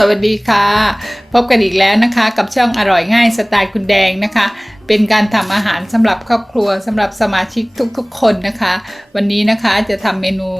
สวัสดีค่ะ พบกันอีกแล้วนะคะ กับช่องอร่อยง่ายสไตล์คุณแดงนะคะ เป็นการทำอาหารสำหรับครอบครัวสำหรับสมาชิกทุกๆ คนนะคะ วันนี้นะคะจะทำเมนู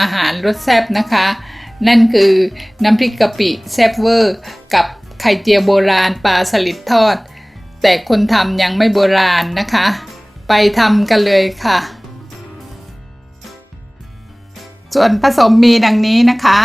อาหารรสแซ่บนะคะ นั่นคือน้ำพริกกะปิแซ่บเวอร์ กับไข่เจียวโบราณปลาสลิดทอด แต่คนทำยังไม่โบราณนะคะ ไปทำกันเลยค่ะ ส่วนผสมมีดังนี้นะคะ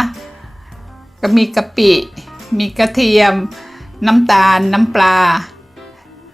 ก็มีกะปิ มีกระเทียม น้ำตาล น้ำปลา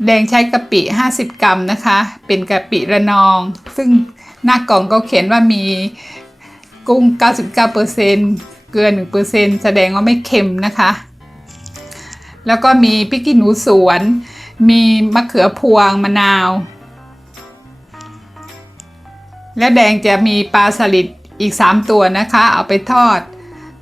แดงใช้กะปิ 50 กรัมนะคะ เป็นกะปิระนอง ซึ่งหน้ากล่องก็เขียนว่ามีกุ้ง 99%เกลือ 1%แสดงว่าไม่เค็มนะคะ แล้วก็มีพริกขี้หนูสวน มีมะเขือพวงมะนาว และแดงจะมีปลาสลิดอีก 3 ตัวนะคะ เอาไปทอด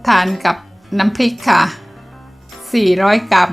ทานกับ น้ำพริกค่ะ 400 กรัม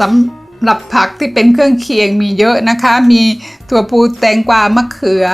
สำหรับผักที่เป็นเครื่องเคียงมีเยอะนะคะ มีถั่วพูแตงกวามะเขือ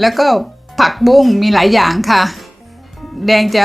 แล้วก็ผักบุ้งมีหลายอย่างค่ะ แดงจะ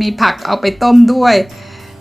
มีผักเอาไปต้มด้วย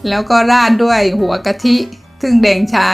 แล้วก็ราดด้วยหัวกะทิ ซึ่งแดงใช้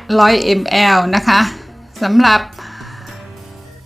100 ml นะคะสำหรับ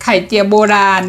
ไข่เจียวโบราณ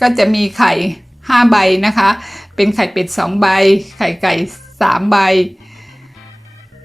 ก็จะมีไข่5ใบนะคะ เป็นไข่เป็ด2ใบ ไข่ไก่3ใบ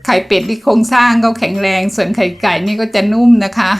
ไข่เป็ดที่โครงสร้างก็แข็งแรง ส่วนไข่ไก่นี่ก็จะนุ่มนะคะ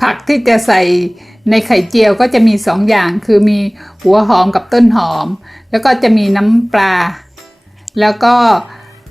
ผักที่จะใส่ในไข่เจียวก็จะมี2อย่างคือมีหัวหอมกับต้นหอม แล้วก็จะมีน้ำปลา แล้วก็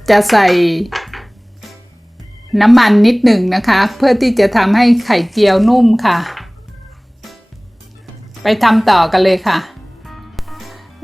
จะใส่ น้ำมันนิดหนึ่งนะคะ เพื่อที่จะทำให้ไข่เจียวนุ่มค่ะ ไปทำต่อกันเลยค่ะ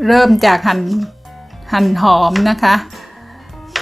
เริ่มจากหั่นหั่นหอมนะคะ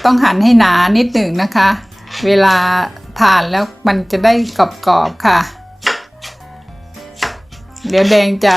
ต้องหั่นให้หนานิดหนึ่งนะคะ เวลาทานแล้วมันจะได้กรอบๆค่ะ เดี๋ยวแดงจะ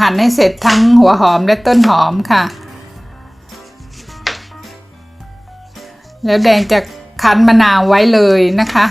หั่นให้เสร็จทั้งหัวหอมและต้นหอมค่ะ แล้วแดงจะ คั้นมะนาวไว้เลยนะคะ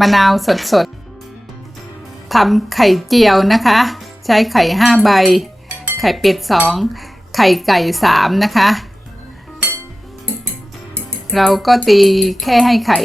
มะนาวสดๆทำไข่เจียวนะคะ ใช้ไข่5ใบ ไข่เป็ด2ไข่ไก่3นะคะ เราก็ตีแค่ให้ไข่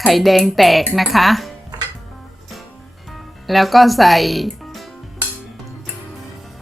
ไข่แดงแตกนะคะ แล้วก็ใส่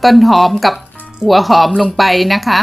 ต้นหอมกับหัวหอมลงไปนะคะ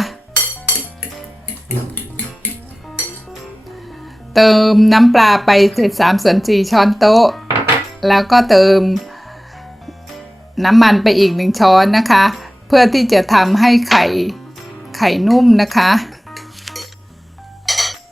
เติมน้ำปลาไปถึงสามส่วนสี่ช้อนโต๊ะ แล้วก็เติมน้ำมันไปอีกหนึ่งช้อนนะคะ เพื่อที่จะทำให้ไข่ไข่นุ่มนะคะ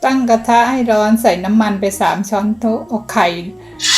ตั้งกระทะให้ร้อนใส่น้ำมันไปสามช้อนโต๊ะเอาไข่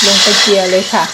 ลงไปเจียวเลยค่ะ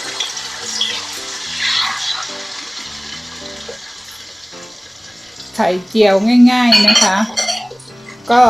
ไข่เจียวง่าย ๆนะคะ ก็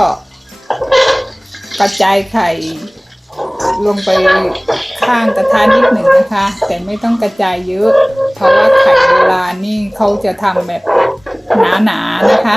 กระจายไข่ลงไปข้างกระทะนิดหนึ่งนะคะ แต่ไม่ต้องกระจายเยอะ เพราะว่าไข่โบราณนี่เขาจะทำแบบหนาๆนะคะ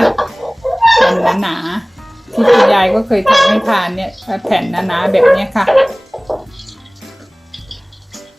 แผ่นหนาๆที่คุณยายก็เคยทำให้ทานเนี่ยแผ่นหนาๆแบบเนี้ยค่ะ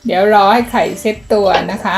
เดี๋ยวรอให้ไข่เซ็ตตัวนะคะ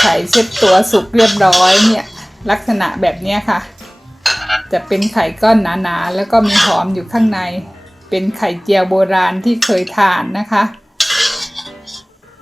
ไข่เซ็ตตัวสุกเรียบร้อยเนี่ย ลักษณะแบบนี้ค่ะ จะเป็นไข่ก้อนหนาๆ แล้วก็มีหอมอยู่ข้างใน เป็นไข่เจียวโบราณที่เคยทานนะคะ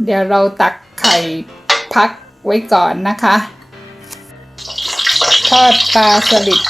เดี๋ยวเราตักไข่พักไว้ก่อนนะคะ ทอดปลาสลิด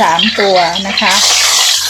สามตัวนะคะ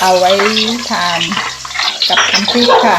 เอาไว้ทานกับน้ำพริกค่ะ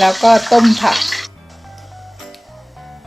แล้วก็ต้มผัก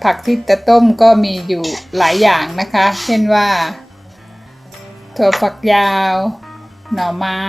ผักที่จะต้มก็มีอยู่หลายอย่างนะคะ เช่นว่า ถั่วฝักยาว หน่อไม้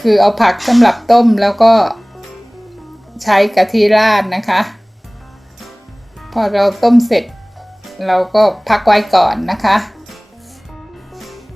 คือเอาผักสำหรับต้มแล้วก็ใช้กะทิราดนะคะ พอเราต้มเสร็จ เราก็พักไว้ก่อนนะคะ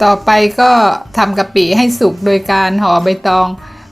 ต่อไปก็ทำกะปิให้สุกโดยการห่อใบตอง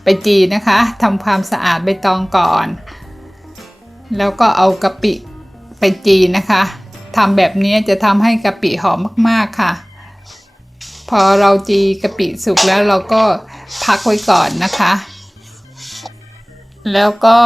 ไปจีนะคะทำความสะอาดใบตองก่อน แล้วก็เอากะปิไปจีนะคะทำแบบนี้จะทำให้กะปิหอมมากๆค่ะ พอเราจีกะปิสุกแล้วเราก็พักไว้ก่อนนะคะ แล้วก็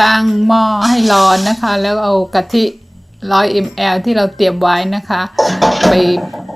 ตั้งหม้อให้ร้อนนะคะ แล้วเอากะทิ 100 ml ที่เราเตรียมไว้นะคะ ไป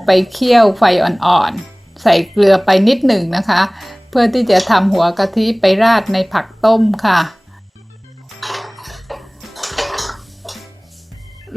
ไปเคี่ยวไฟอ่อนๆ ใส่เกลือไปนิดหนึ่งนะคะ เพื่อที่จะทำหัวกะทิไปราดในผักต้มค่ะ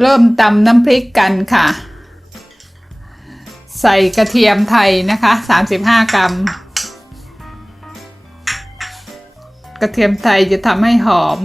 เริ่มตำน้ำพริกกันค่ะ ใส่กระเทียมไทยนะคะ 35 กรัม กระเทียมไทยจะทำให้หอม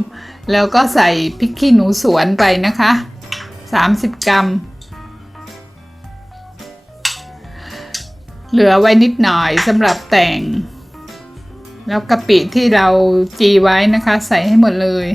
แล้วก็ใส่พริกขี้หนูสวนไปนะคะ 30 กรัม เหลือไว้นิดหน่อยสำหรับแต่ง แล้วกะปิที่เราจีไว้นะคะ ใส่ให้หมดเลย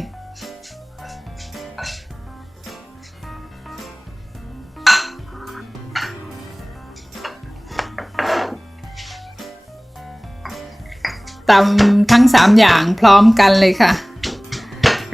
ตำทั้งสามอย่างพร้อมกันเลยค่ะ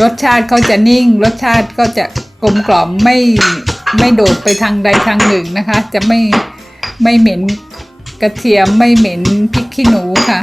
รสชาติเขาจะนิ่ง รสชาติก็จะกลมกล่อมไม่ไม่โดดไปทางใดทางหนึ่งนะคะ จะไม่ไม่เหม็นกระเทียมไม่เหม็นพริกขี้หนูค่ะ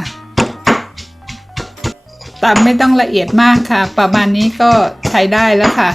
ตำไม่ต้องละเอียดมากค่ะ ประมาณนี้ก็ใช้ได้แล้วค่ะ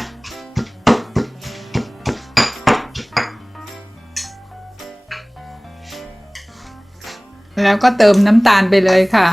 แล้วก็เติมน้ำตาลไปเลยค่ะ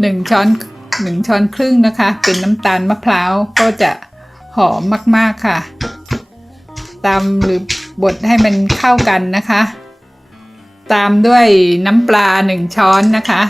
หนึ่งช้อนหนึ่งช้อนครึ่งนะคะ เป็นน้ำตาลมะพร้าวก็จะหอมมากๆค่ะตามหรือบดให้มันเข้ากันนะคะ ตามด้วยน้ำปลาหนึ่งช้อนนะคะ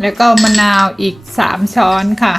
แล้วก็มะนาวอีก 3 ช้อนค่ะ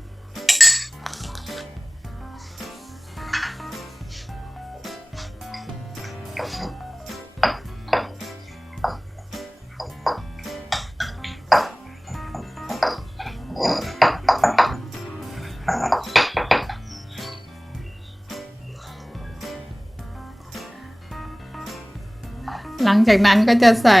จากนั้นก็จะใส่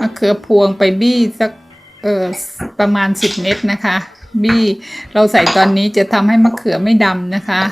มะเขือพวงไปบี้สักเออประมาณ 10 เม็ดนะคะ บี้เราใส่ตอนนี้จะทำให้มะเขือไม่ดำนะคะ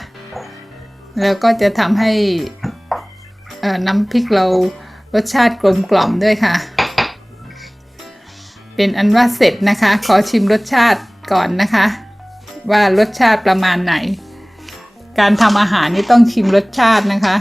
แล้วก็จะทำให้น้ำพริกเรารสชาติกลมกล่อมด้วยค่ะ เป็นอันว่าเสร็จนะคะ ขอชิมรสชาติก่อนนะคะ ว่ารสชาติประมาณไหน การทำอาหารนี่ต้องชิมรสชาตินะคะ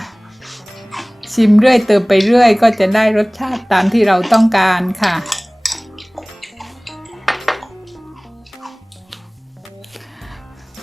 ชิมเรื่อยเติมไปเรื่อย ก็จะได้รสชาติตามที่เราต้องการค่ะ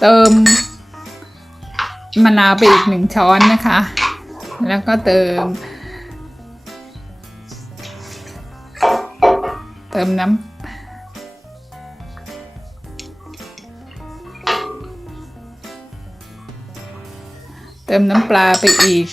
เติมมะนาวไปอีกหนึ่งช้อนนะคะ แล้วก็เติม เติมน้ำเติมน้ำปลาไปอีก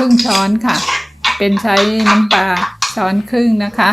ครึ่งช้อนค่ะ เป็นใช้น้ำปลาช้อนครึ่งนะคะ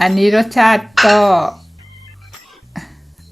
อันนี้รสชาติก็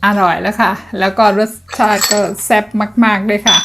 อร่อยแล้วค่ะ แล้วก็รสชาติก็แซ่บมากๆเลยค่ะ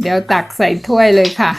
เดี๋ยวตักใส่ถ้วยเลยค่ะ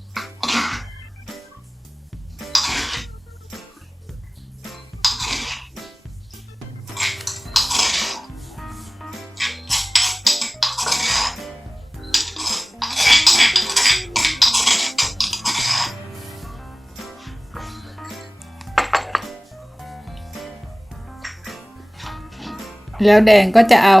แล้วแดงก็จะเอา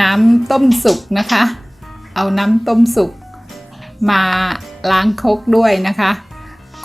น้ำต้มสุกนะคะ เอาน้ำต้มสุกมาล้างครกด้วยนะคะ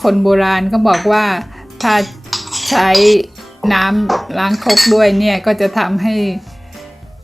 คนโบราณก็บอกว่าถ้าใช้น้ำล้างครกด้วยเนี่ยก็จะทำให้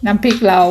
น้ำพริกเรา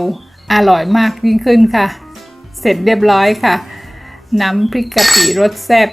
อร่อยมากยิ่งขึ้นค่ะ เสร็จเรียบร้อยค่ะ น้ำพริกกะปิรสแซ่บ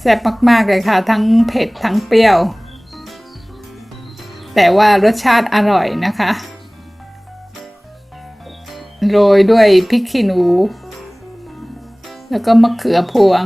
แซ่บมาก ๆ เลยค่ะ ทั้งเผ็ดทั้งเปรี้ยว แต่ว่ารสชาติอร่อยนะคะ โรยด้วยพริกขี้หนู แล้วก็มะเขือพวง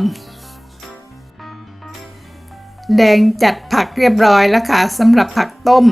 แดงจัดผักเรียบร้อยแล้วค่ะสำหรับผักต้ม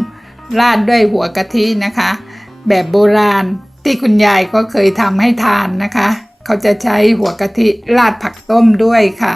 ราดด้วยหัวกะทินะคะ แบบโบราณที่คุณยายก็เคยทำให้ทานนะคะ เขาจะใช้หัวกะทิราดผักต้มด้วยค่ะ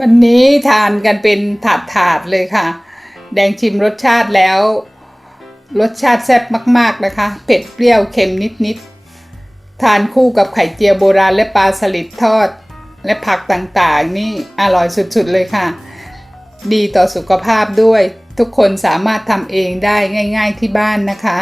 วันนี้ทานกันเป็นถาดๆเลยค่ะ แดงชิมรสชาติแล้ว รสชาติแซ่บมากๆนะคะ เผ็ดเปรี้ยวเค็มนิดๆ ทานคู่กับไข่เจียวโบราณและปลาสลิดทอด และผักต่างๆ นี่อร่อยสุดๆเลยค่ะ ดีต่อสุขภาพด้วย ทุกคนสามารถทำเองได้ง่าย ๆที่บ้านนะคะ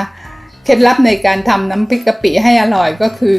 เคล็ดลับในการทำน้ำพริกกะปิให้อร่อยก็คือ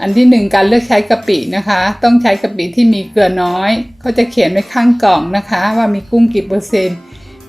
อันที่หนึ่งการเลือกใช้กะปินะคะ ต้องใช้กะปิที่มีเกลือน้อยเขาจะเขียนไว้ข้างกล่องนะคะ ว่ามีกุ้งกี่เปอร์เซ็นต์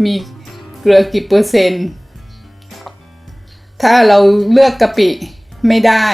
มีเกลือกี่เปอร์เซ็นต์ ถ้าเราเลือกกะปิไม่ได้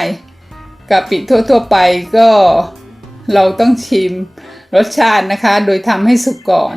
กะปิทั่วๆไปก็เราต้องชิมรสชาตินะคะ โดยทำให้สุกก่อน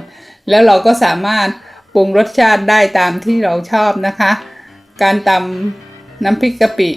แล้วเราก็สามารถปรุงรสชาติได้ตามที่เราชอบนะคะ การตำน้ำพริกกะปิ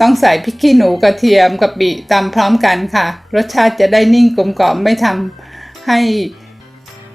ต้องใส่พริกขี้หนูกระเทียมกะปิตำพร้อมกันค่ะ รสชาติจะได้นิ่งกลมกล่อมไม่ทำให้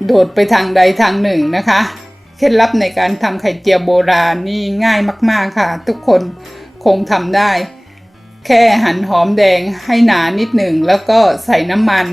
โดดไปทางใดทางหนึ่งนะคะ เคล็ดลับในการทำไข่เจียวโบราณนี่ง่ายมาก ๆค่ะ ทุกคนคงทำได้ แค่หั่นหอมแดงให้หนานิดหนึ่ง แล้วก็ใส่น้ำมัน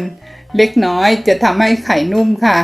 เล็กน้อยจะทำให้ไข่นุ่มค่ะ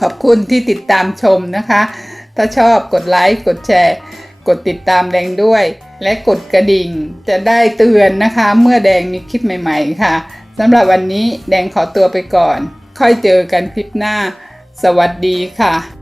ขอบคุณที่ติดตามชมนะคะ ถ้าชอบกดไลค์กดแชร์กดติดตามแดงด้วย และกดกระดิ่งจะได้เตือนนะคะ เมื่อแดงมีคลิปใหม่ ๆ ค่ะสำหรับวันนี้แดงขอตัวไปก่อน ค่อยเจอกันคลิปหน้า สวัสดีค่ะ